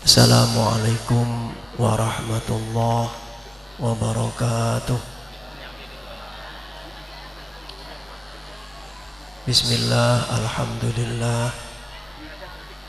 Assalamualaikum warahmatullahi wabarakatuh. Bismillah, Alhamdulillah.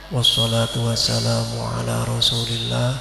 Wassalatu wassalamu ala rasulillah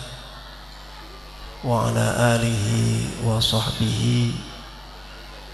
Wa ala alihi wa sahbihi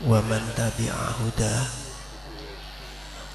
Wa man tabi'ahuda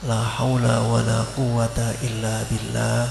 La hawla wa la quwata illa billah.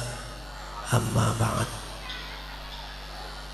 Amma ba'd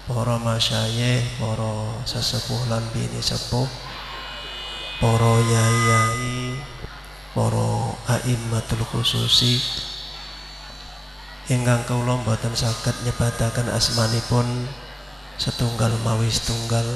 para masyayikh, para sesepuh lan bini sepuh, para yai-yai, para aimmatul khususi ingkang kula mboten saged nyebataken asmanipun setunggal mawi setunggal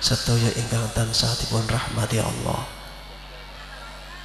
sedaya ingkang tansah dipun rahmati Allah.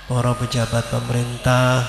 Para pejabat pemerintah,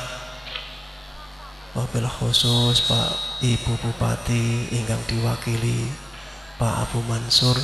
Wabil khusus Pak Ibu Bupati ingkang diwakili Pak Abu Mansur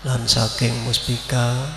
lan saking Muspika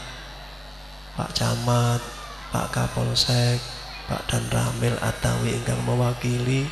Pak Camat, Pak Kapolsek, Pak Dan Ramil Atawi ingkang mewakili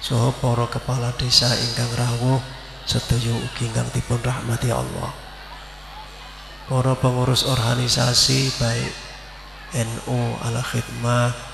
saha para kepala desa ingkang rawuh sedaya ugi ingkang dipun rahmati Allah. Para pengurus organisasi baik NU ala khidmah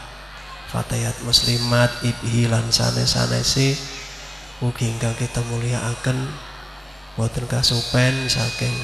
fatayat muslimat ibhi lan sanes-sanese mugi ingkang kita mulyakaken boten kasupen saking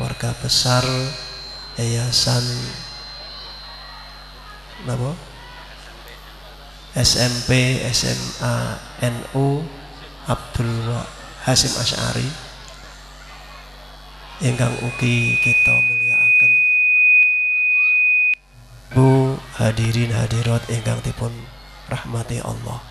warga besar yayasan napa? SMP SMA NU Abdul Hasim Asy'ari. Ingkang ugi kita mulyakaken Bu hadirin hadirat ingkang dipun rahmati Allah.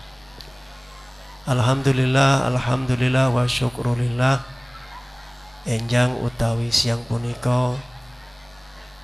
Alhamdulillah, alhamdulillah wa syukrulillah. Enjang utawi siang punika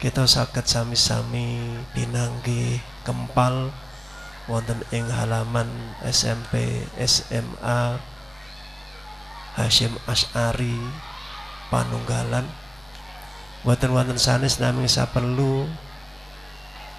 kita sakit sami-sami pinanggi kempal wonten ing halaman SMP SMA Hashim As'ari Panunggalan wonten wonten sanes namung perlu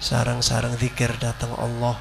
sarang-sarang zikir datang Allah.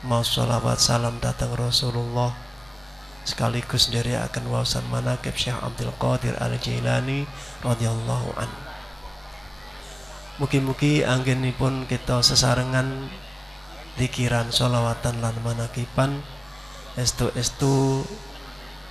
Mau sholawat salam datang Rasulullah. Sekaligus dari akan wawasan manakib Syekh Abdul Qadir Al-Jailani radhiyallahu an Mugi-mugi anggenipun kita sesarengan zikiran sholawatan lan manakipan. Estu-estu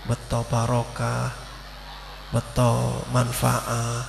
beto barokah beto manfaat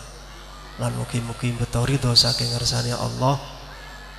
lan mugi-mugi beto ridho saking ngersani Allah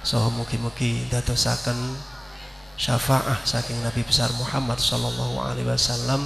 Soho mugi-mugi dadosaken syafaah saking Nabi besar Muhammad sallallahu alaihi wasallam.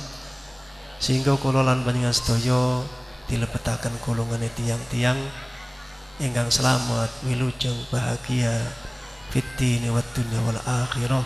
Sehingga kula lan panjenengan sedaya dilebetaken golongan tiang-tiang. Ingkang selamat wilujeng bahagia fitni wa dunya wal akhirah.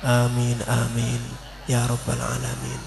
Amin amin. Ya rabbal alamin.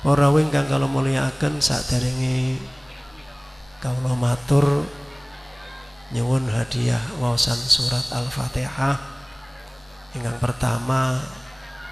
Para ingkang kalau mulyakaken saderenge kawula matur nyuwun hadiah wawasan surat Al-Fatihah. Ingkang pertama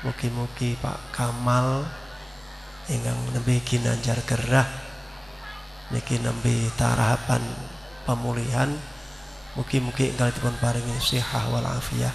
mugi-mugi Pak Kamal ingkang nembe ginanjar gerah niki nembe tarahapan pemulihan mugi-mugi ingkang dipun paringi sihah wal afiyah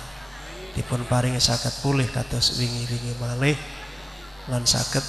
dipun paringi sakit pulih kados wingi-wingi malih lan sakit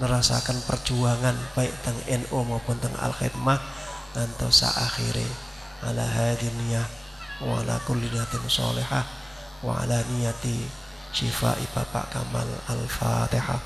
nerasakan perjuangan baik teng NU maupun teng Al Khidmah ngantos akhirnya ala hadhihi niyah wa ala kulli niyatin sholihah wa ala niyati syifai Bapak Kamal Al-Fatihah.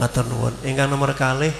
Matur nuwun. Ingkang nomor kalih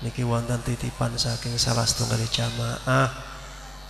niki wonten titipan saking salah setunggal jamaah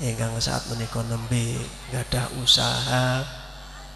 ingkang saat menika nembe gadah usaha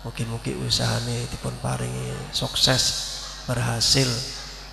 Mugi-mugi usahane dipun paringi sukses berhasil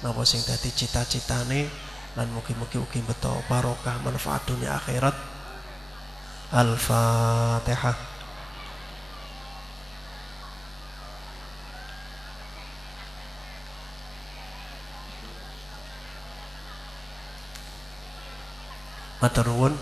napa sing dadi cita-citane lan mugi-mugi ugi beto barokah manfaat dunia akhirat. Al-Fatihah. Matur nuwun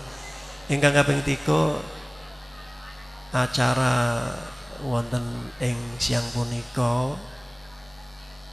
ingkang kaping 3 acara wonten ing siang punika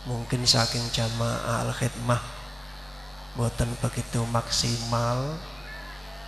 mungkin saking jamaah al khidmah boten begitu maksimal.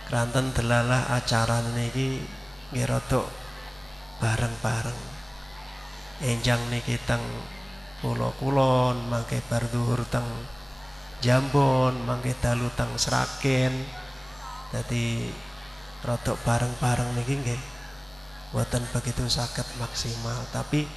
Keranten delalah acara niki nggih bareng-bareng. Enjang niki teng pulau kulon mangke bar teng Jambon mangke dalu teng Sragen. Dadi rodok bareng-bareng niki nggih buatan begitu sakit maksimal. Tapi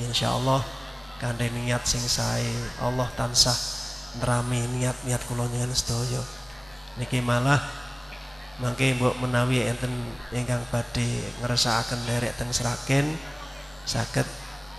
insya Allah kandai niat sing sae Allah tansah nerami niat-niat kula njenengan sedaya. Niki malah mangke mbok menawi enten ingkang badhe ngrasakaken derek teng Sragen saged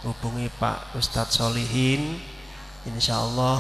hubungi Pak Ustadz Solihin. Insyaallah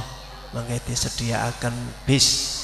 mangke disediaaken bis.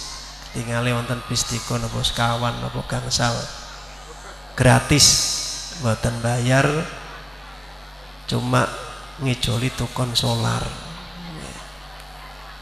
Tinggalnya wonten bis tiko napa sekawan napa gangsal. Gratis buatan bayar cuma ngijoli tukon solar.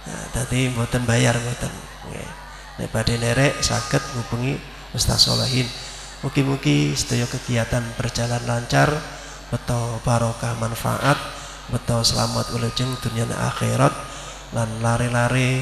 Nah, tadi buatan bayar buatan badhe nerek saged hubungi Ustaz Solihin Mugi-mugi sedaya kegiatan berjalan lancar Betul barokah manfaat Betul selamat ulujeng dunia akhirat lan lari-lari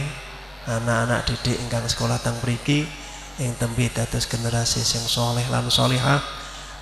anak-anak didik ingkang sekolah tang mriki ing tembe dados generasi sing soleh lan solihah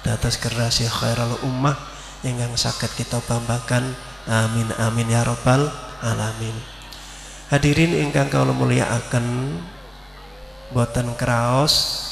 dados generasi khairul ummah ingkang saged kita banggakan. Amin amin ya rabbal alamin. Hadirin ingkang kula mulyakaken boten kraos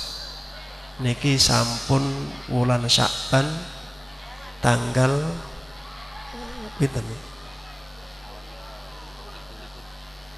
niki sampun wulan Syakban tanggal pinten?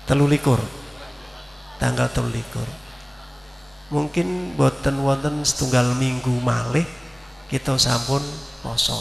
Telulikur. Tanggal telulikur. Mungkin boten wonten setunggal minggu malih kita sampun poso.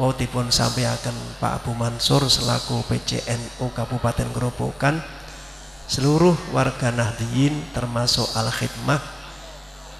Mau dipun akan Pak Abu Mansur selaku PCNU Kabupaten Gerobokan seluruh warga Nahdiyin termasuk Al-Khidmah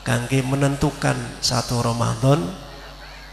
kangge menentukan satu Ramadan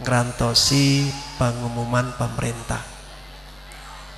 ngrantosi pengumuman pemerintah.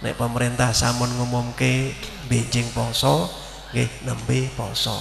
Nek pemerintah samun ngumumke benjing poso nggih nembe poso.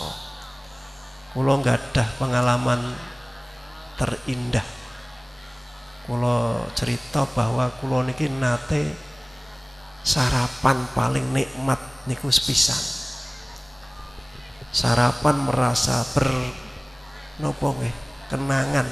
Kula ada pengalaman terindah kula cerita bahwa kula niki nate sarapan paling nikmat niku sepisan sarapan merasa ber nopo kenangan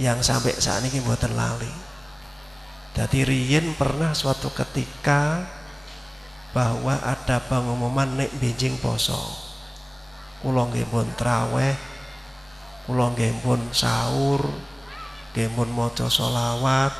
yang sampai saat ini mboten lali. Jadi riyen pernah suatu ketika bahwa ada pengumuman nek benjing poso. Kula nggih pun traweh, kula nggih sahur, nggih pun maca selawat.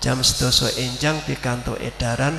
Jam sedasa enjang dikantuk edaran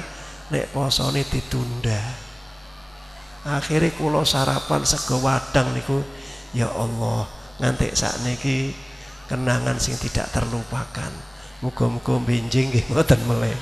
nek posone ditunda. Akhirnya kula sarapan sego wadang niku Ya Allah, nganti saat niki kenangan sing tidak terlupakan. Muga-muga benjing nggih mboten meleh.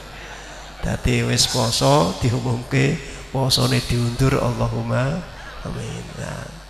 Dadi wis poso diumumke posone diundur Allahumma amin. Nah.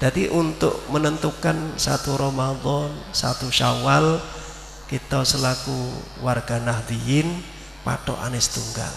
Jadi untuk menentukan satu Ramadan, satu Syawal kita selaku warga Nahdiyin patok anis tunggal.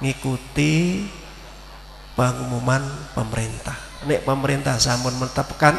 Ngikuti pengumuman pemerintah. Nek pemerintah sampun menetapkan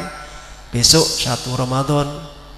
besok satu Ramadan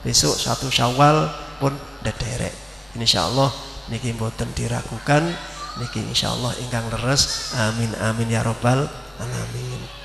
besok satu Syawal pun dederek. Insyaallah niki mboten diragukan niki insyaallah ingkang leres. Amin amin ya robbal alamin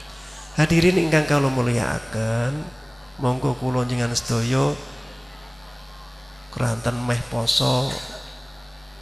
hadirin ingkang kula mulyakaken monggo kula jenengan sedaya keranten meh poso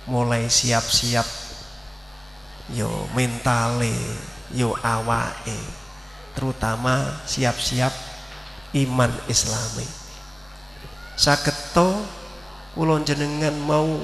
mulai siap-siap yo mentale yo awake terutama siap-siap iman islami. Saketo kulon jenengan mau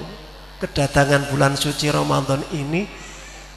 kedatangan bulan suci Ramadan ini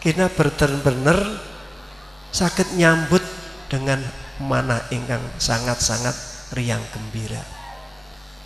kita benar-benar sakit nyambut dengan mana ingkang sangat-sangat riang gembira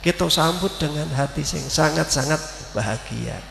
kita sambut dengan hati sing sangat-sangat bahagia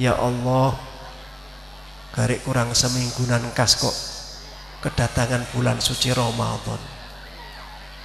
ya Allah garik kurang semingguan kas kok kedatangan bulan suci Ramadan.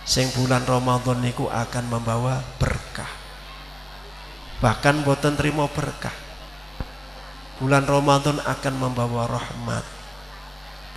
Sing bulan Ramadan niku akan membawa berkah. Bahkan boten terima berkah. Bulan Ramadan akan membawa rahmat.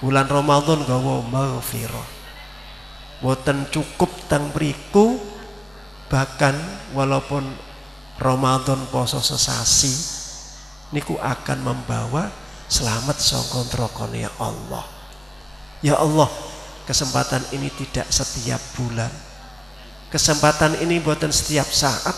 Bulan Ramadan gawa maghfirah. Boten cukup tang beriku bahkan walaupun Ramadan poso sesasi niku akan membawa selamat sangka ya Allah Ya Allah, kesempatan ini tidak setiap bulan. Kesempatan ini buatan setiap saat,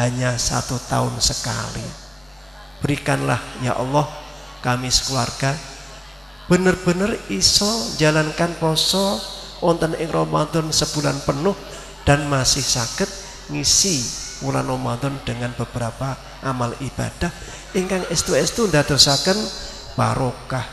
hanya satu tahun sekali. Berikanlah ya Allah kami sekeluarga benar-benar iso jalankan poso wonten ing Ramadan sebulan penuh dan masih sakit ngisi bulan Ramadan dengan beberapa amal ibadah. Ingkang estu-estu ndadosaken barokah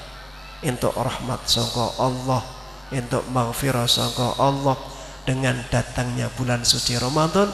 untuk rahmat sangka Allah untuk maghfirah sangka Allah. Dengan datangnya bulan suci Ramadan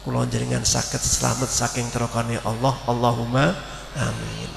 kula jenengan sakit selamat saking terokane Allah. Allahumma amin.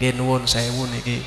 Pinuwun sewu niki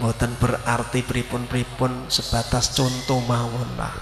Boten berarti pripun-pripun sebatas contoh mawon lah.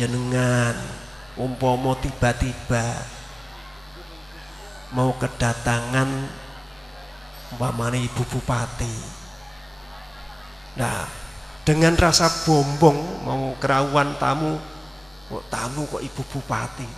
Jenengan umpomo tiba-tiba mau kedatangan umpamane ibu bupati. Nah, dengan rasa bombong mau kerawan tamu kok tamu kok ibu bupati.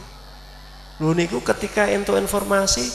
Lho niku ketika ento informasi,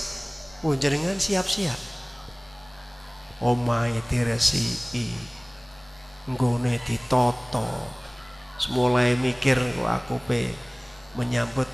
oh jenengan siap-siap omahe diresiki nggone ditoto semulai mikir aku pe menyambut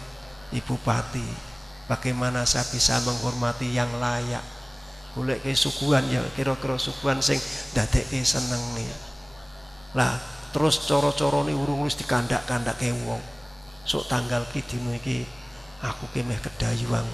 ibu pati bagaimana saya bisa menghormati yang layak. Golek ke suguhan ya kira-kira suguhan sing dadekke seneng nih lah terus coro-coro nih urung wis dikandak-kandak ke wong. Sok tanggal ki dino iki aku kemeh kedayuang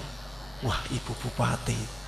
wah ibu bupati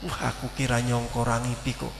Wah aku kira nyongko rangipi kok.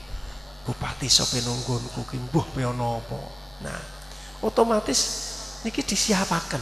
Bupati sope nunggonku ki mbuh pe apa. Nah, otomatis niki disiapakan.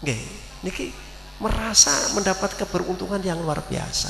Nggih, niki merasa mendapat keberuntungan yang luar biasa.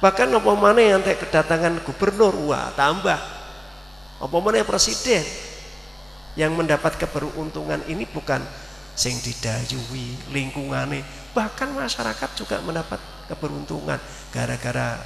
Bahkan apa mana yang kedatangan gubernur, wah tambah. Apa mana presiden yang mendapat keberuntungan ini bukan sing didayui lingkungannya, bahkan masyarakat juga mendapat keberuntungan gara-gara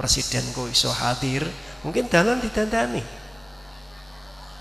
presiden kok iso hadir. Mungkin dalam ditandani.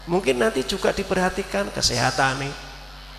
Mungkin nanti juga diperhatikan kesehatan nih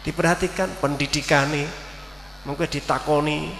diperhatikan pendidikan nih mungkin ditakoni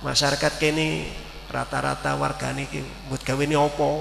masyarakat kini rata-rata warga nih buat gawe ini opo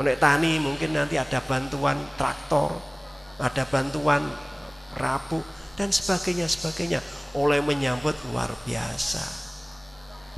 menek tani mungkin nanti ada bantuan traktor ada bantuan rabu dan sebagainya sebagainya oleh menyambut luar biasa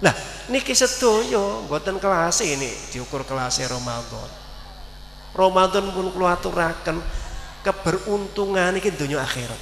lah niki sedoyo mboten kelas ini diukur kelas Ramadan. Ramadan pun kula aturaken keberuntungan iki donya akhirat.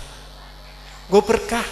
Gue berkah.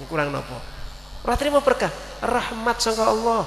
Ini kurang nopo. Ora trimo berkah, rahmat sangka Allah.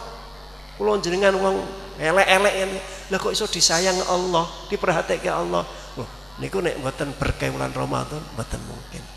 Kula jenengan wong elek-elek ini. Lah kok iso disayang Allah, diperhatike Allah. Loh, niku nek mboten berkah bulan Ramadan mboten mungkin.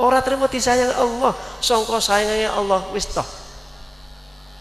Ora terima disayang Allah, sangka sayangnya Allah wis toh.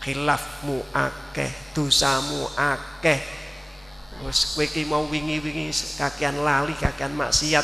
Khilafmu akeh dosamu akeh. Wis kowe mau wingi-wingi kakean lali kakean maksiat.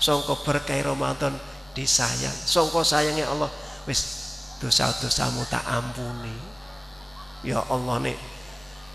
Sangka berkah Ramadan disayang. Sangka sayangnya Allah wis dosa-dosamu tak ampuni. Ya Allah nih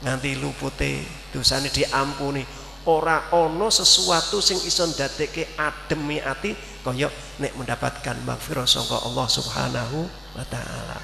nganti lupute dosane diampuni ora ono sesuatu sing iso ndadekke ademi ati kaya nek mendapatkan maghfirah sangka Allah Subhanahu wa taala.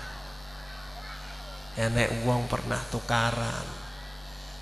Enek uang pernah tukaran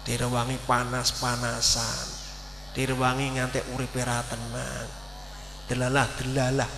direwangi panas-panasan direwangi ngantek uripe ra tenang delalah delalah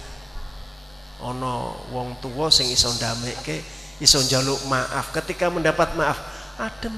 ana wong tua sing iso ndamekke iso njaluk maaf ketika mendapat maaf adem.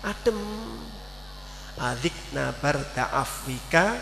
Adem. Adikna barda afwika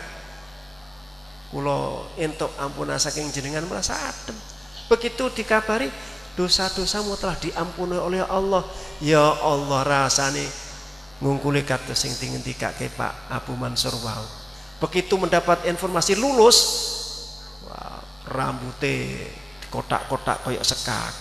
kula entuk ampuna saking jenengan merasa adem. Begitu dikabari dosa-dosamu telah diampuni oleh Allah. Ya Allah rasane ngungkuli kata sing dingendikake Pak Abu Mansur wow begitu mendapat informasi lulus wow, rambutnya kotak-kotak koyok sekak.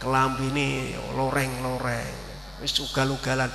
Kelambi ini loreng-loreng wis ugal-ugalan.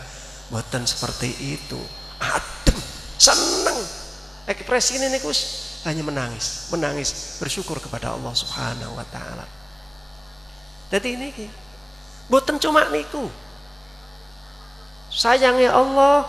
Buatan seperti itu. Adem seneng ekspresi ini niku hanya menangis menangis bersyukur kepada Allah Subhanahu wa taala. Jadi ini buatan cuma niku. Sayangnya Allah,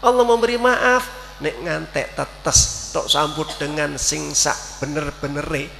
Allah memberi maaf. Nek ngantek tetes tok sambut dengan sing sak bener-benere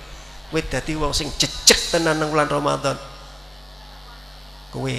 kowe dadi wong sing jejeg tenan nang bulan Ramadan. Kowe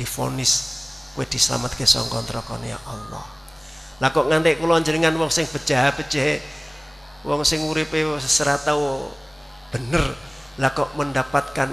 difonis kowe diselametke saka neraka ya Allah lah kok nganti kula jenengan wong sing bejah-bejah wong sing uripe tau bener. Lah kok mendapatkan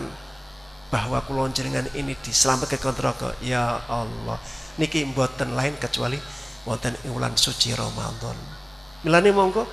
bahwa kula jenengan ini diselametke neraka? Ya Allah. Niki mboten lain kecuali wonten bulan suci Ramadan. Milane monggo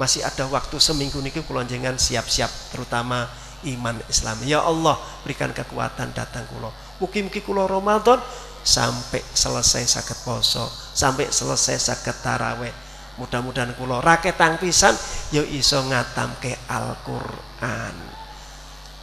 masih ada waktu seminggu niki kula jenengan siap-siap terutama iman Islam. Ya Allah berikan kekuatan datang kula. Mugi-mugi kula Ramadan sampai selesai sakit poso sampai selesai sakit taraweh mudah-mudahan kula raketang pisan ya iso ngatamke Al-Qur'an.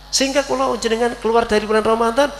Sehingga kula jenengan keluar dari bulan Ramadan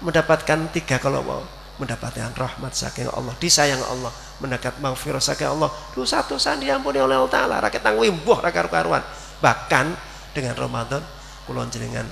mendapatkan tiga kalau mau mendapatkan rahmat saking Allah disayang Allah mendekat maghfirah saking Allah. Dosa dosa diampuni oleh Allah Taala rakyat tang wimbuh rakar karuan bahkan dengan Ramadan kula jenengan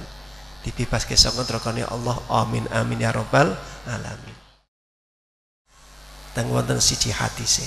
dibebas saka neraka Allah amin amin ya rabbal alamin teng wonten siji hadise.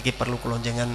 Iki perlu kula jenengan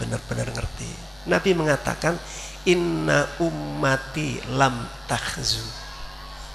benar-benar ngerti. Nabi mengatakan inna ummati lam takhzu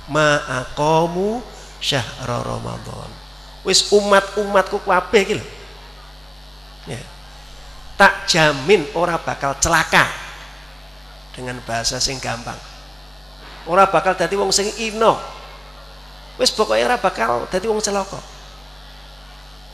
ma aqamu syahra ramadan. Wis umat-umatku kabeh iki ya. Tak jamin ora bakal celaka dengan bahasa sing gampang. Ora bakal dadi wong sing ino. Wis pokoknya ora bakal dadi wong celaka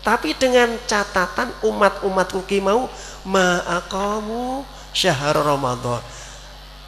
tapi dengan catatan umat-umatku ki mau ma'aqamu syahr Ramadan.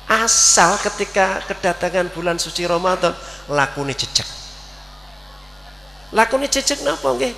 Asal ketika kedatangan bulan suci Ramadan lakune jejak lakune jejak napa nggih?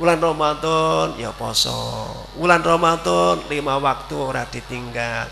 Bulan Ramadan ya poso. Bulan Ramadan lima waktu ora ditinggal.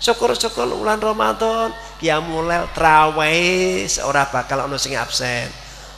Syukur-syukur bulan Ramadan ya mulai terawih seorang bakal ono sing absen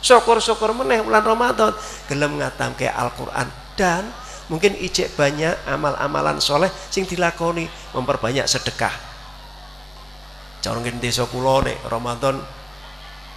syukur-syukur meneh bulan Ramadan. Gelem ngatamke Al-Qur'an. Dan mungkin ijek banyak amal-amalan soleh sing dilakoni memperbanyak sedekah. Ngene desa kula nek Ramadan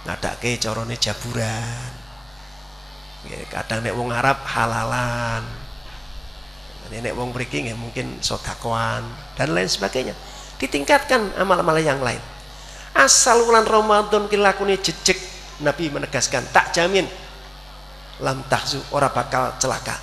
ngadake carane jaburan. Kadang nek wong Arab halalan. Nek wong mriki mungkin sodakoan dan lain sebagainya. Ditingkatkan amal-amal yang lain. Asal bulan Ramadan kilakuni jejek Nabi menegaskan tak jamin. Lam tahzu ora bakal celaka.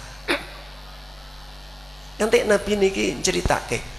Nanti Nabi niki ceritake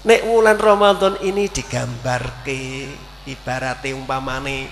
nek bulan Ramadan ini digambar ke ibarat umpamane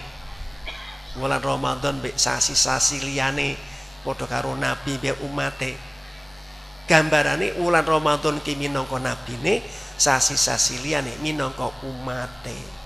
bulan Ramadan mbek sasi-sasi liyane karo nabi mbek umate. Gambarane wulan Ramadan ki minangka nabine sasi-sasi liyane minangka umate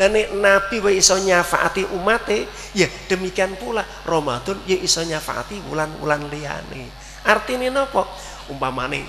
lah nek nabi wae iso nyafaati umate ya demikian pula. Ramadan ya iso nyafaati wulan-wulan liyane. Artine napa? Umpamane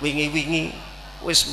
wingi-wingi wis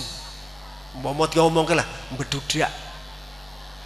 momot ngomong lah bedudak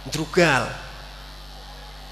ndrugal.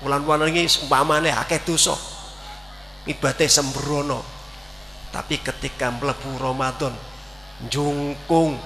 Wulan-wulan iki umpamane akeh dosa ibate sembrono. Tapi ketika melebu Ramadan jungkung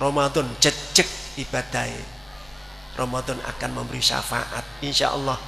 Ramadan jejek ibadai Ramadan akan memberi syafaat insya Allah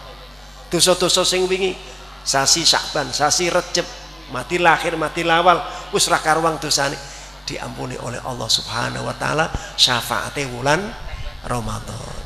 dosa-dosa sing wingi sasi Syakban sasi Recep mati lahir mati lawal ra karuang dosane diampuni oleh Allah Subhanahu wa taala syafaate wulan Ramadan.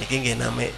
Niki nggih name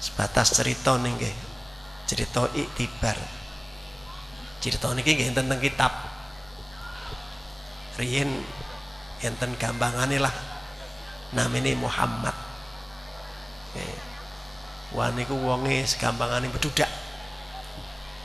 sebatas cerita nggih cerita iktibar. Cerita niki nggih tentang kitab. Riyen enten gambangane lah namine Muhammad. Wah niku wonge segambangane bedudak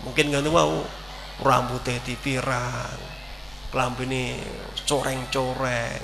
mungkin ngono mau rambutnya dipirang klambine coreng-coreng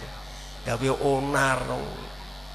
gawe onar nong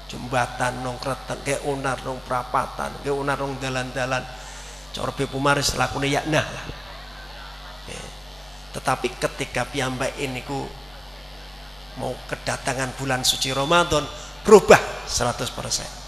jembatan nong kretek kayak onar nong perapatan kayak onar nong dalan-dalan. Cara bepumaris lakune yakna lah. Tetapi ketika piyambak ini ku mau kedatangan bulan suci Ramadan berubah 100%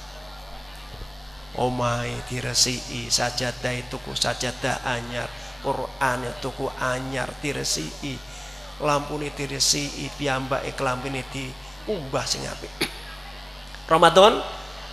omai diresi'i sajadah tuku sajadah anyar Quran tuku anyar diresi'i lampu ini diresi'i piyambak kelampu ini diubah sing apik. Ramadan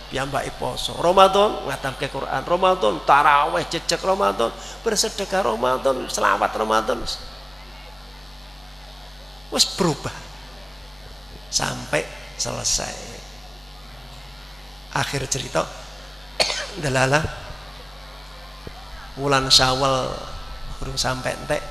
piyambak poso. Ramadan ngatamke Quran. Ramadan taraweh jejak Ramadan bersedekah Ramadan selawat Ramadan. Wis berubah. Sampai selesai akhir cerita. Dalalah bulan Syawal burung sampai entek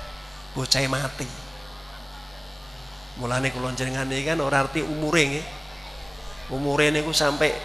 bocah mati. Mulane kula jenengan iki kan ora arti umure nggih. Umure niku sampai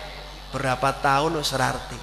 berapa tahun wis arti.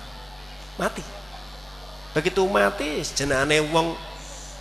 Mati. Begitu mati jenenge wong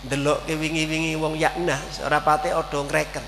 delok ke wingi-wingi wong yakna ora pate ada ngreken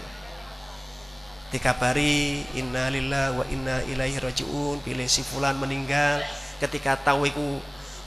dikabari innalillahi wa inna ilaihi rajiun. Pilih si fulan meninggal ketika tahu iku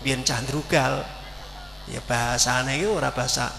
biyen candrugal ya bahasane itu ora bahasa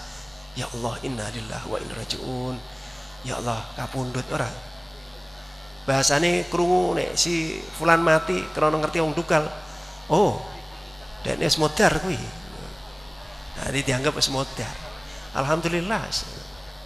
ya Allah innalillahi wa inna rajiun. Ya Allah kapundut ora? Bahasane krungu nek si fulan mati krana ngerti wong dugal oh dan es modar kuwi. Nah dianggap es modar. Alhamdulillah.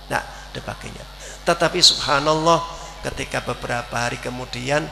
Nah depaknya tetapi subhanallah ketika beberapa hari kemudian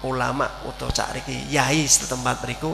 ulama atau riki yai setempat beriku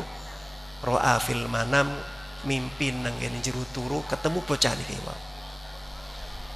roa fil manam mimpi nang kene jero turu ketemu bocah niki wae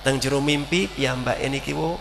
teng jero mimpi piyambak niki wo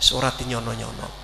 surat nyono-nyono.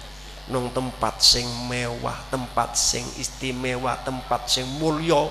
Nung tempat sing mewah tempat sing istimewa tempat sing mulya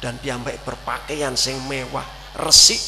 dan piyambak berpakaian sing mewah resik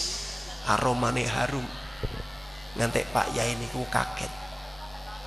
aromane harum ngantek Pak Yai niku kaget.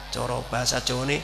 Coro bahasa Jawa ini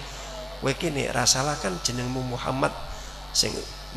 kowe iki nek rasalah kan jenengmu Muhammad sing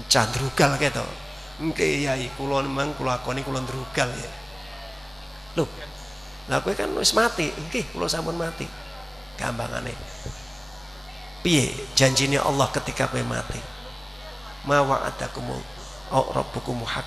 candrugal gitu nggih Yai kula memang kula akoni kula ndrugal ya. Lho lah kowe kan wis mati. Nggih kula sampun mati. Gampangane. Piye janjine Allah ketika kowe mati? Ma wa'adakum rabbukum haq.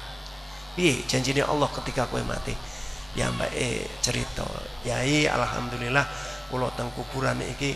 Piye janjine Allah ketika kowe mati ya mbak e cerita. Yai alhamdulillah kula teng kuburan iki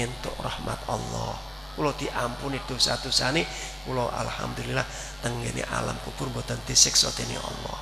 entuk rahmat Allah. Kula diampuni dosa-dosane kula alhamdulillah teng alam kubur mboten disiksa dening Allah.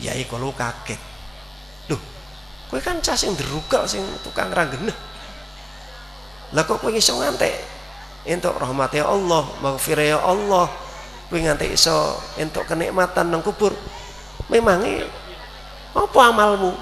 Yai kula kaget. Duh, kowe kan cah sing derugal sing tukang ranggeneh. Lah kok kowe iso ngantek entuk rahmatnya Allah maghfirah Allah? Kowe ngantek iso entuk kenikmatan nang kubur memangnya apa amalmu?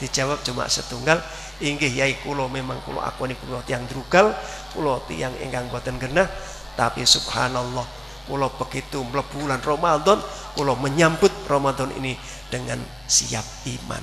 Dijawab cuma setunggal inggih yai kulo memang kulo aku ini kulo tiang drugal kulo tiang ingkang buatan genah tapi subhanallah kulo begitu bulan Ramadan kulo menyambut Ramadan ini dengan siap iman.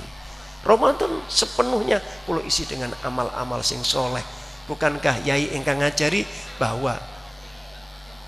Ramadan sepenuhnya kulo isi dengan amal-amal sing soleh. Bukankah yai ingkang ngajari bahwa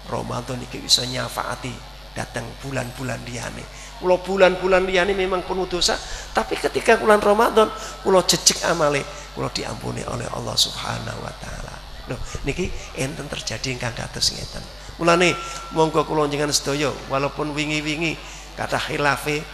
Ramadan ini bisa nyafaati datang bulan-bulan diane Kulo bulan-bulan liyane memang penuh dosa, tapi ketika bulan Ramadan kulo jejak amale, kulo diampuni oleh Allah Subhanahu wa taala. Loh, niki enten terjadi ingkang kados ngeten. Mulane monggo kula njenengan sedaya walaupun wingi-wingi kata khilafe,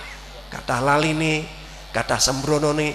kata laline, kata sembronone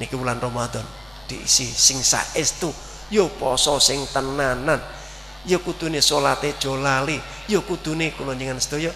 niki bulan Ramadan diisi sing saestu yo poso sing tenanan yo kudune salate jolali yo kudune kula njenengan sedaya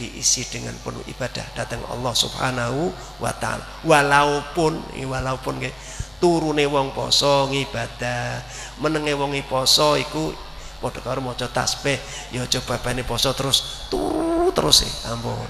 diisi dengan penuh ibadah datang Allah Subhanahu wa taala. Walaupun walaupun nggih turune wong poso ngibadah, menenge wong poso iku padha karo maca tasbih, ya aja babane poso terus turu terus e, ampun.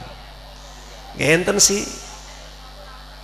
Ngenten sih.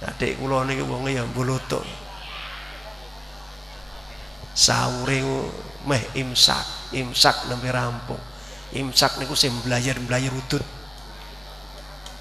Adik kula niki wonge ya mbulutuk. Sahure meh imsak, imsak nembe rampung. Imsak niku sing belajar-belajar udut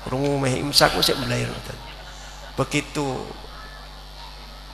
Rungu meh imsak mesti mulai Begitu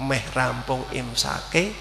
meh rampung imsake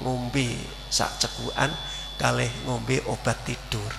ngombe sak cekuan kalih ngombe obat tidur.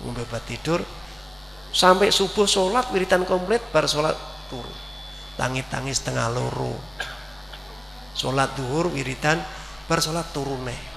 Ngombe obat tidur sampai subuh sholat wiritan komplit bar sholat turu. Tangi-tangi setengah loro. Sholat duhur wiritan bar sholat turun neh.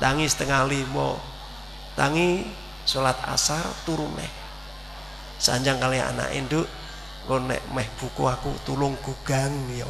Tangi setengah limo. Tangi sholat asar turun neh sanjang kali anak induk nek meh buku aku tulung gugang yo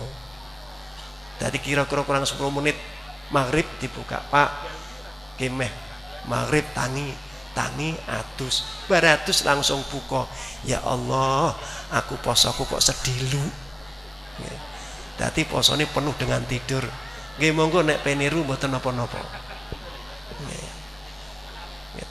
tadi kira-kira kurang 10 menit maghrib dibuka pak kemeh maghrib tangi tangi atus baratus langsung buka ya Allah aku posoku kok sedilu Tadi poso ini penuh dengan tidur. Nggih monggo nek peniru mboten napa-napa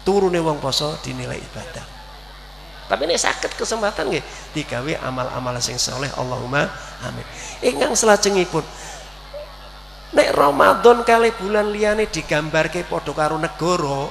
turune wong poso dinilai ibadah tapi ini sakit kesempatan nggih digawe amal-amal sing soleh Allahumma amin. Ingkang pun, Nek nek Ramadan kali bulan liyane digambarke padha karo negara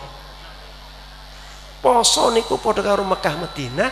poso niku padha karo Mekah Madinah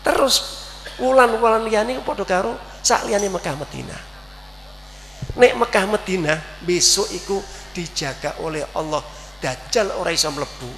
terus wulan-wulan liyane padha karo sak liyane Mekah Madinah nek Mekah Madinah besok iku dijaga oleh Allah dajjal ora iso mlebu.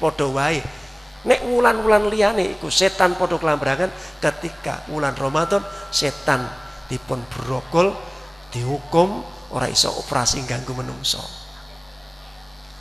Padha wae. Nek wulan-wulan liyane iku setan padha kelambrangan ketika wulan Ramadan setan dipun brogol dihukum orang iso operasi ganggu menungso.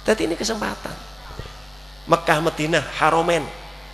Jadi ini kesempatan. Mekah Medina Haromen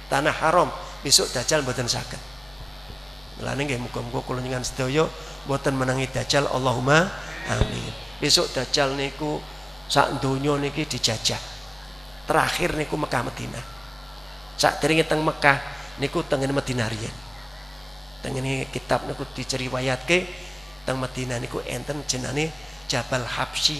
tanah haram besok dajjal mboten saged. Mulane nggih muga-muga kula nyuwun sedaya mboten menangi dajjal Allahumma amin. Besok dajjal niku sak donya niki dijajah. Terakhir niku Mekah Medina. Sak derenge teng Mekah niku teng Medina riyen. Teng kitab niku diceriwayatke teng Madinah niku enten jenane Jabal Habsyi.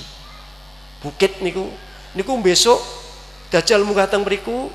Bukit niku niku besok Dajjal munggah teng mriku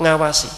ngawasi.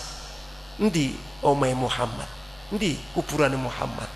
Endi omahe Muhammad? Endi kuburane Muhammad?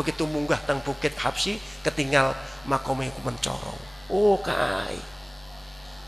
Begitu munggah teng Bukit Habsyi ketinggal makome ku mencorong. Oh kai.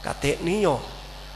Kadek niyo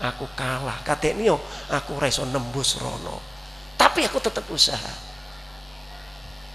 aku kalah. Kadek niyo aku reso nembus rono. Tapi aku tetap usaha.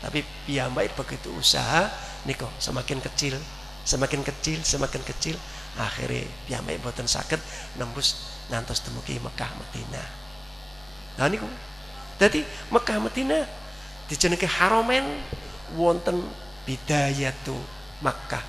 Tapi piyambak begitu usaha niko semakin kecil semakin kecil semakin kecil akhirnya piyambak boten sakit nembus ngantos temuki Mekah Medina nah niku jadi Mekah Medina dijenenge haromen wonten bidayatu Makkah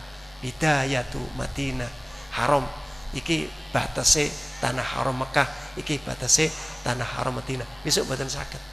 bidayatu Madinah haram iki batase tanah haram Mekah iki batase tanah haram Madinah. Besok boten sakit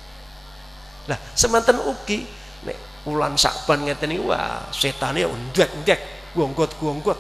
lah semanten ugi nek bulan Sakban iki wah setane ndek-ndek gonggot-gonggot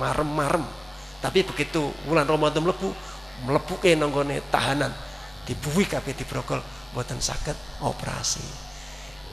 marem-marem. Tapi begitu bulan Ramadan mlebu mlebuke nanggone tahanan dibuwi kabeh dibrogol mboten saged operasi.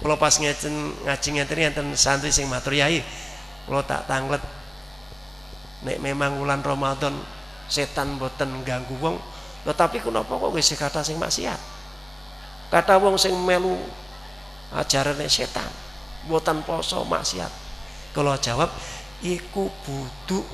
Kula pas ngeten ngaji ngeten enten santri sing matur yai kula tak tanglet nek memang bulan Ramadan setan mboten ganggu wong tetapi kenapa kok wis kata sing maksiat? Kata wong sing melu ajaran setan buatan poso maksiat. Kalau jawab iku buduk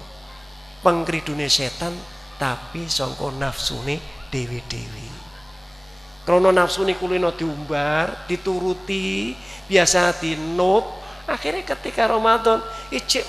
pengkridune setan tapi songko nafsune dewi-dewi krono nafsune kulino diumbar dituruti biasa dinut akhirnya ketika Ramadan icik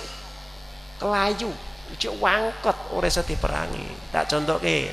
kelayu icik wangkot ora iso diperangi. Tak contoh ke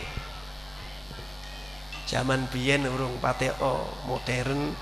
zaman biyen urung pateo modern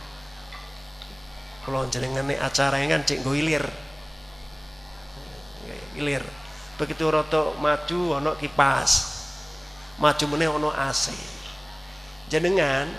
kalau jenengan nih acara kan cek gue ilir. Ilir. Begitu roto maju ono kipas maju meneh ono AC jenengan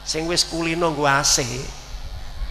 sing wis kulino gue AC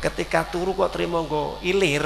ketika turu kok terima gue ilir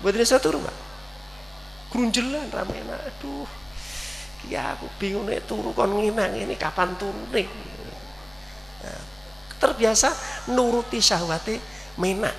buat ini turu pak grunjelan rame aduh ya aku bingung nih turu kon nginang ini kapan turu nih nah, terbiasa nuruti syahwati menak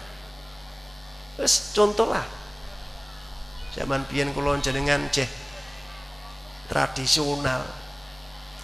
Wis contoh lah. Zaman biyen kula jenengan jeh tradisional.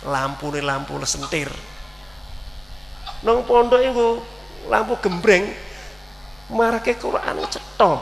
Lampu nih lampu lesentir. Nang pondok iku lampu gembreng marake Quran cetha.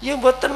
Ya mboten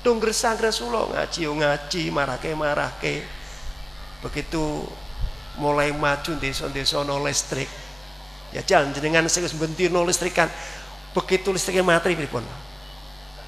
dong gresah-gres ngaji yo ngaji marake marake. Begitu mulai maju desa-desa no listrik. Ya jalan jenengan wis bentirno listrikan begitu listriknya mati pripun?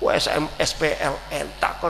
USM SPLN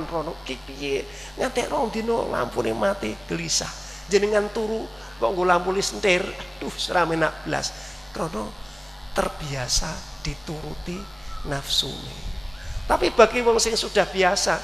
rono ki piye? Nganti rong dino lampune mati gelisah. Jenengan turu kok nggo lampu lisentir aduh serame nak blas. Krono terbiasa dituruti nafsune tapi bagi wong sing sudah biasa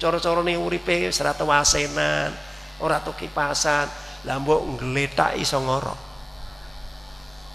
coro-corone uripe serata wasenan ora kipasan lah mbok ngletaki iso ngorok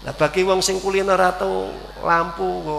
Nah bagi wong sing kulino ratu lampu go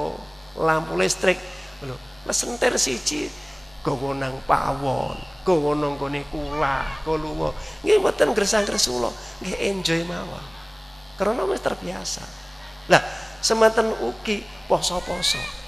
lampu listrik lho mesenter siji gowo nang pawon gowo nang gone kula kolunga nggih mboten gresang-gresula nggih enjoy mawon. Karena wis terbiasa. Lah semanten ugi poso-poso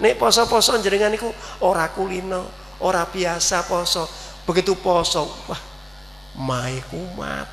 nek poso-poso jenengan niku ora kulino ora biasa poso begitu poso wah mai kumat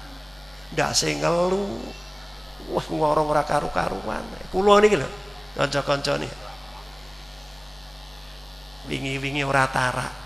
ndak sing ngeluh wah ngorong ora karu-karuan kula niki lho kanca-kanca niki wingi-wingi ora tarak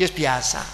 Ya biasa.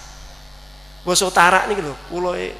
Basa utara niki lho, kula e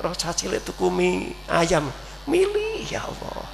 roh cacile tuku mie ayam. Milih ya Allah.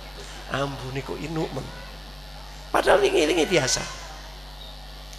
Ampun niku inuk men. Padahal ini biasa.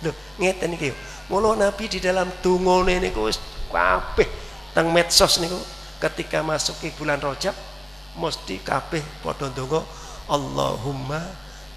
Loh, ngeten iki. Mula Nabi di dalam tungone niku wis kabeh teng medsos niku ketika masuk ke bulan Rajab mesti kabeh padha ndonga Allahumma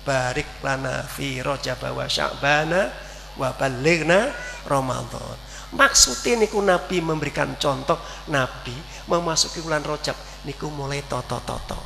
barik lana fi Rajab wa Sya'bana wa balighna Ramadan. Maksudnya niku Nabi memberikan contoh Nabi memasuki bulan Rajab niku mulai toto-toto.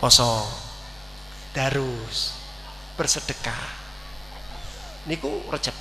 Poso, darus, bersedekah. Niku Rajab.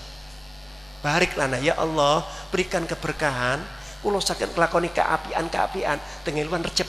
Barik lana ya Allah, berikan keberkahan kula sakit nglakoni keapian-keapian tengah luan Rajab.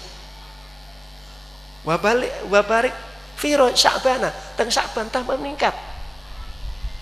Wabalik wabarik firo Sya'bana, teng Sya'ban tambah meningkat.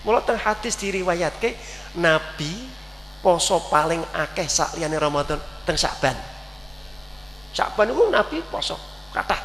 Mula teng hadis diriwayatke Nabi poso paling akeh sak liyane Ramadan teng Sya'ban. Sya'ban itu Nabi poso kata.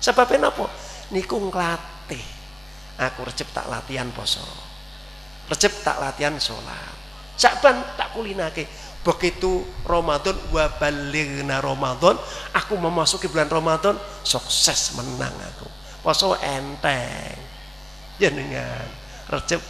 Sebabnya napa? Niku nglatih. Aku recep tak latihan poso. Recep tak latihan sholat. Sya'ban tak kulinake. Begitu Ramadan wa balighna Ramadan, aku memasuki bulan Ramadan, sukses menang aku. Poso enteng. Jenengan Recep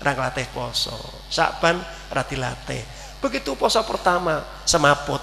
orang latih poso. Sakban rati latih. Begitu poso pertama semaput.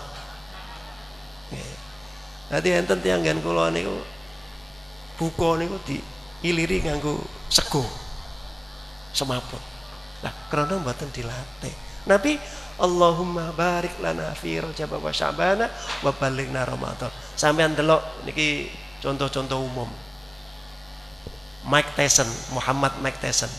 Nanti enten tiang kula niku buka niku iliri nganggo sego. Semaput. Lah karena mboten dilatih. Nabi Allahumma barik lana fi Rajab wa Sya'bana wa balighna Ramadan. Sampeyan delok niki contoh-contoh umum. Mike Tyson, Muhammad Mike Tyson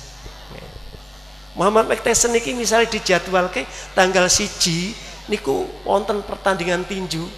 Muhammad McTyson niki misalnya dijadwalke tanggal siji niku wonten pertandingan tinju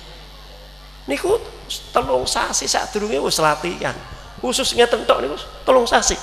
niku telung sasi saat durunge wis latihan khusus ngeten tok niku telung sasi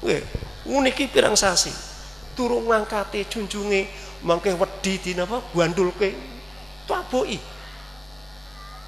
nggih uniki pirang sasi? Turung ngangkate junjunge mangke wedi di napa gwandulke. Taboki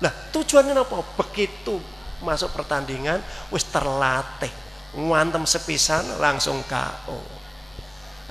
nah tujuannya apa? Begitu masuk pertandingan wis terlatih. Ngantem sepisan langsung KO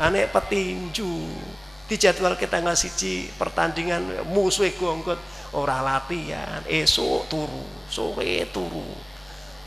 anek petinju. Dijadwal kita tanggal siji pertandingan musuh gonggot. Ora latihan. Esok turu. Sore turu.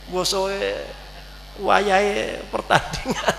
Bosoe wayahe pertandingan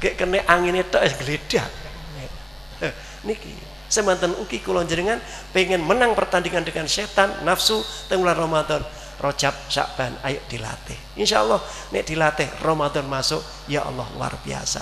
kayak kena angin itu es geledak niki semantan uki kulon jenengan pengen menang pertandingan dengan setan nafsu tenggelam Ramadan. Rojab Syakban ayo dilatih. Insya Allah nek dilatih Ramadan masuk ya Allah luar biasa.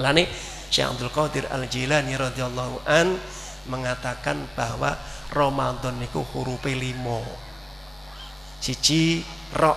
Melani Syekh Abdul Qadir Al-Jilani radhiyallahu an mengatakan bahwa Ramadan niku huruf limo. Siji ro,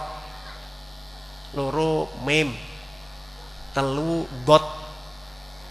loro mem, telu bot,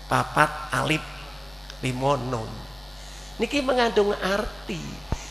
papat alif, limo. Niki mengandung arti.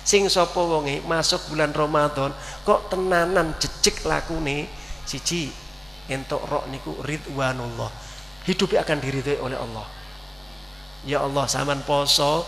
Sing sapa wonge masuk bulan Ramadan kok tenanan jejeg lakune? Siji entuk rok niku ridwanullah. Hidupnya akan diridhoi oleh Allah. Ya Allah saman poso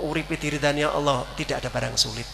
uripi diridani ya Allah tidak ada barang sulit.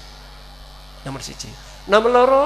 Nomor siji. Nomor loro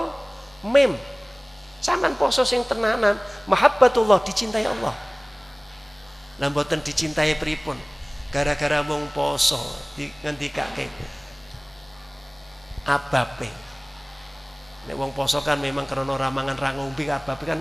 mem saman poso sing tenanan. Mahabbatullah dicintai Allah. Lamboten dicintai pripun? Gara-gara mung poso di ngendikake abape nek wong poso kan memang karena ramangan rangumbi abape kan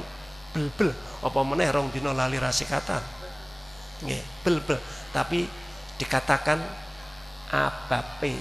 bel-bel. Apa meneh rong dina lali rasikatan nggih bel-bel. Tapi dikatakan abape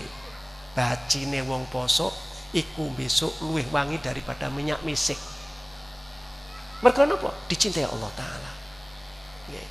bacine wong poso iku besok luwih wangi daripada minyak misik mereka napa dicintai Allah taala.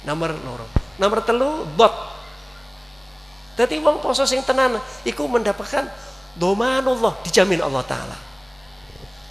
Nomor loro. Nomor telu bot. Jadi wong poso sing tenan iku mendapatkan domanullah dijamin Allah taala.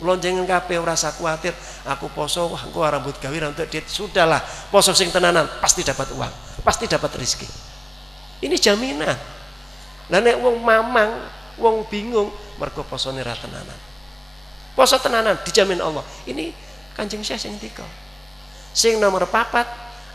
Lonjengan kape rasa khawatir aku poso wah aku rambut gawe untuk diet sudahlah. Poso sing tenanan pasti dapat uang pasti dapat rezeki. Ini jaminan. Lah nek wong mamang wong bingung mergo poso ra tenanan. Poso tenanan dijamin Allah. Ini kanjeng Syekh sing tiga. Sing nomor papat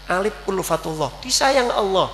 alif ulfatullah disayang Allah.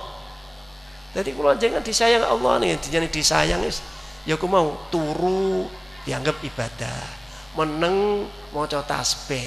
Jadi kalau jangan disayang Allah nih jadi disayang ya aku mau turu dianggap ibadah. Meneng maca tasbih.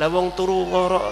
Lah wong turu ngorok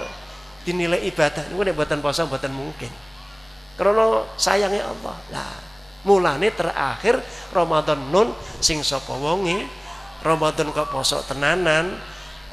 dinilai ibadah. Niku nek mboten poso mboten mungkin. Karena sayangnya Allah. Lah, mulane terakhir Ramadan nun sing sapa wonge? Ramadan kok poso tenanan,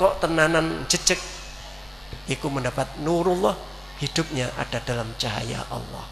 kok tenanan jejek iku mendapat nurullah hidupnya ada dalam cahaya Allah.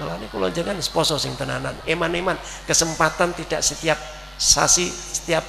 Mulane kula jangan poso sing tenanan, eman-eman, kesempatan tidak setiap sasi, setiap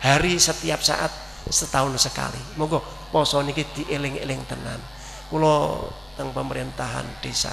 hari, setiap saat, setahun sekali. Monggo poso niki dieling-eling tenan. Kula teng pemerintahan desa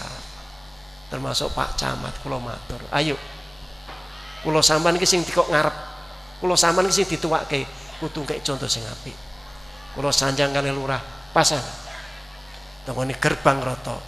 termasuk Pak Camat kula matur ayo kula sampean iki sing dikok ngarep kula sampean iki sing dituwake kudu kek contoh sing apik kula sanjang kali lurah pasang tengone gerbang roto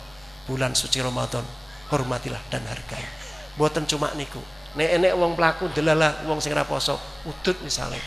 bulan suci Ramadan hormatilah dan hargai. Buatan cuma niku. Nek enek wong pelaku delala wong sing poso udut misalnya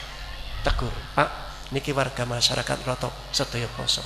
tegur Pak niki warga masyarakat roto sedaya poso.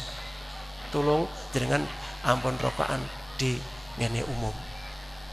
Tolong dengan ampun rokokan di ngene umum.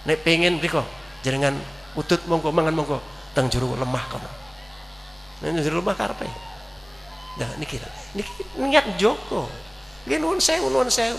Nek pengen mriko jenengan udut monggo mangan monggo. Teng jero lemah kono. Nek jero lemah karepe nah niki niki niat joko. Nggih nuwun sewu nuwun sewu.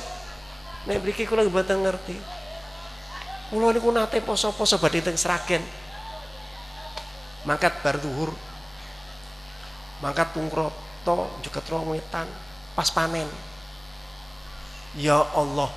Nek mriki kula mboten ngerti. Kula niku nate poso-poso badhe teng Sragen. Mangkat bar zuhur mangkat tungkroto juga wetan pas panen. Ya Allah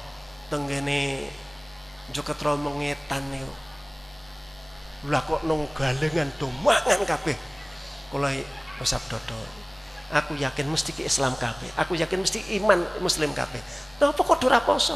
tenggene joket romo ngetan niku. Lah kok nong galengan do mangan kabeh. Kula usap dodo aku yakin mesti ke Islam kabeh. Aku yakin mesti iman muslim kabeh. Napa kok ora poso?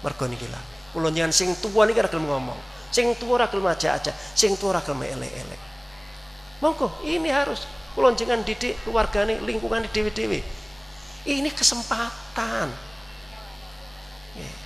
Mergo niki lah. Kula sing tuwa niki ora ngomong. Sing tuwa ora gelem aja-aja sing tuwa ora gelem elek-elek monggo ini harus. Kula jangan didik keluargane lingkungan dewi-dewi ini kesempatan.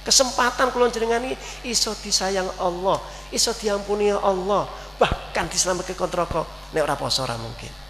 Kesempatan kulon jenengan ini iso disayang Allah iso diampuni Allah bahkan diselamatkan kontroko nek ora poso mungkin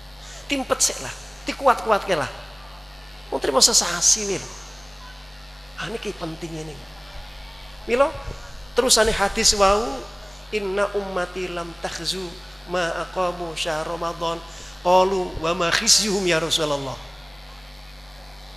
timpet sik lah dikuat-kuat lah. Mau terima sesasi wil ah, ini penting ini. Milo terusane hadis wau inna ummati lam takhzu ma aqamu syahr ramadan. Qalu wa ma khizyuhum ya Rasulullah.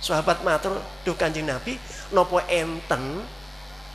Sahabat matur duh kanjeng Nabi nopo enten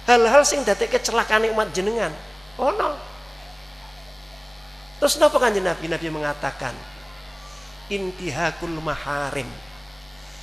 hal-hal sing dadi kecelakaan umat jenengan? Oh no terus napa kanjeng Nabi? Nabi mengatakan intihakul maharim.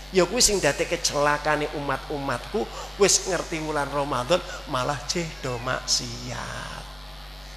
Ya kuwi sing dadi kecelakaan umat-umatku wis ngerti wulan Ramadan malah jedo maksiat.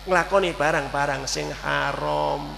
Nglakoni barang-barang sing haram.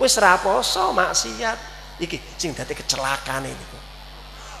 Wis ra poso maksiat. Iki sing dadi kecelakaan niku.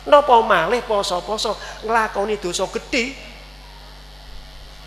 Napa malih poso-poso nglakoni dosa gedhe?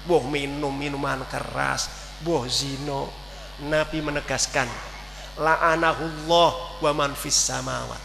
Boh minum minuman keras boh zino Nabi menegaskan la'anahullah wa man fis samawat.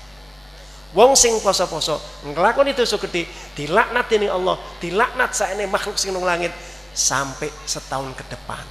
Wong sing poso-poso nglakoni dosa gede dilaknat ini Allah dilaknat saene makhluk sing nang langit sampai setahun ke depan.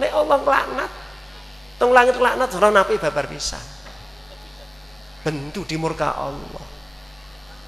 Nek Allah nglaknat teng langit laknat ora napi babar bisa bentu di murka Allah.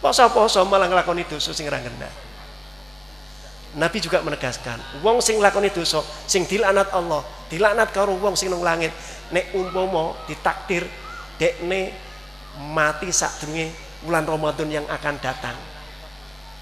Poso-poso malah nglakoni dosa sing ra Nabi juga menegaskan, wong sing lakoni dosa, sing dilaknat Allah, dilaknat karo wong sing nang langit, nek umpama ditakdir dekne mati sadurunge bulan Ramadan yang akan datang.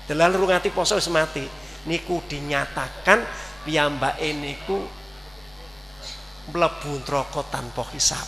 Dalam rungati poso wis mati, niku dinyatakan piyambake niku mlebu neraka tanpa hisab.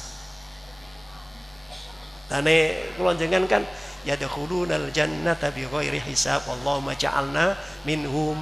Dane kula jenengan kan yadkhulunal jannata bighairi hisab Allahumma ja'alna minhum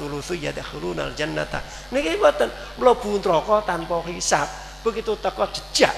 sulusu yadkhulunal jannata niki mboten? Mlebu neraka tanpa hisab. Begitu teko jejak.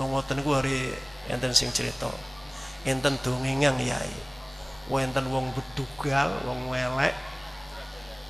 Ngoten niku hari enten sing cerita. Enten dongengang yai. Wonten wong bedugal wong welek.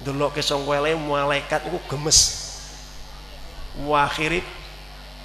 Delok ke song welek malaikat niku gemes. Wakhiri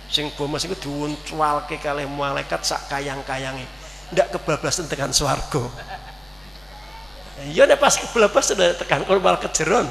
sing gemes iku diuncwalke kalih malaikat sak kayang-kayange. Ndak kebablasan tekan swarga Iya nek pas keblepas sudah tekan korban kejeron.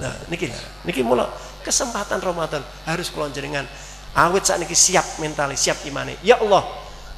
Nah, niki niki mula kesempatan Ramadan harus kula jenengan awet saat niki siap mentali, siap imani. Ya Allah,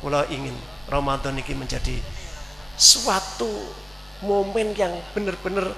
kula ingin Ramadan niki menjadi suatu momen yang benar-benar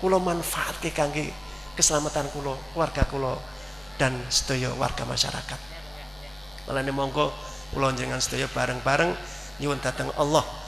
kula manfaat ke kangge keselamatan kula, keluarga kula dan sedaya warga masyarakat. Malah monggo kula jenengan sedaya bareng-bareng nyuwun datang Allah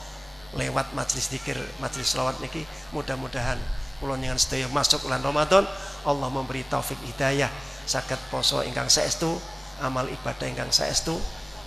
lewat majelis dikir majelis selawat niki mudah-mudahan kula dengan sedaya masuk bulan Ramadan. Allah memberi taufik hidayah sakit poso ingkang saestu amal ibadah ingkang saestu.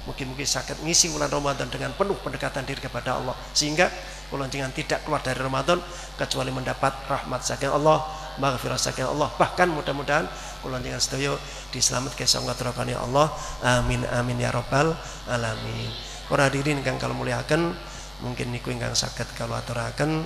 Mungkin-mungkin sakit ngisi bulan Ramadan dengan penuh pendekatan diri kepada Allah. Sehingga kula jangan tidak keluar dari Ramadan kecuali mendapat rahmat saking Allah maghfirah saking Allah. Bahkan mudah-mudahan kula jangan sedaya diselamatkan sangga Allah. Amin amin ya rabbal alamin. Para hadirin kang kalau muliakan mungkin niku ingkang saged kalau aturaken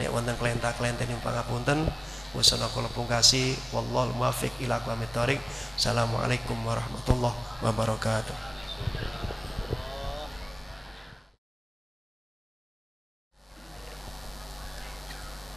nek wonten kelenta-kelenten ing pangapunten wasana kula pungkasi wallahu muwaffiq ila aqwamit thoriq. Assalamualaikum warahmatullahi wabarakatuh.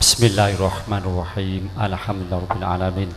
Bismillahirrahmanirrahim. Alhamdulillahirabbil alamin.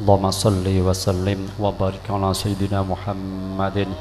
Allahumma salli wa sallim wa barik ala sayyidina Muhammadin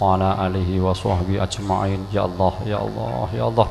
وعلى آله وصحبه أجمعين. يا الله يا الله يا الله.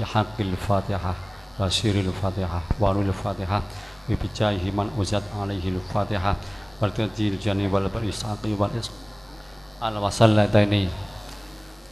بحق الفاتحة وسير الفاتحة ونور الفاتحة. ببجاه من أزد عليه الفاتحة. والتنزيل الجنة والبرساق والإسق الوسلتين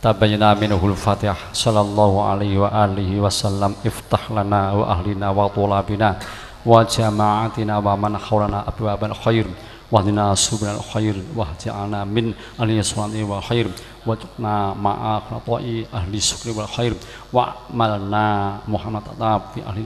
تبين منه الفاتحة. صلى الله عليه وآله وسلم. افتح لنا وأهلنا وطلابنا وجماعتنا ومن حولنا أبواب الخير. واهدنا سبل الخير واهدنا من اليسران والخير وجعلنا مع خطاء أهل الشكر والخير وعملنا محمد أطاب في أهل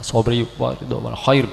الصبر والرضا والخير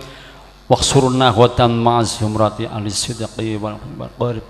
واخسرنا وتم مع زمرة أهل الصدق والخير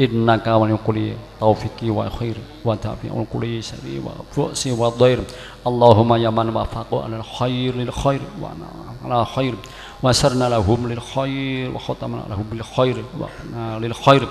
إنك ولي كل توفيق وخير وتابع كل شر وفؤس والضير اللهم يا من وفق على الخير للخير وأنا على خير وسرنا لهم للخير وختمنا لهم بالخير وأنا للخير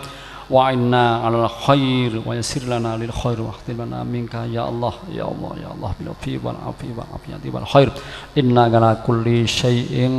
وعنا على الخير ويسر لنا للخير واختم لنا منك يا الله يا الله يا الله بالعافية والعافية والعافية والخير إنك على كل شيء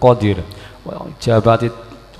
قدير وإجابات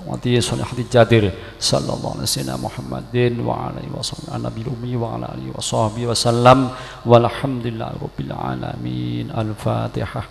وتي صالحة الجادر صلى الله عليه سيدنا محمد وعلى آله وصحبه النبي الأمي وعلى آله وصحبه وسلم والحمد لله رب العالمين الفاتحة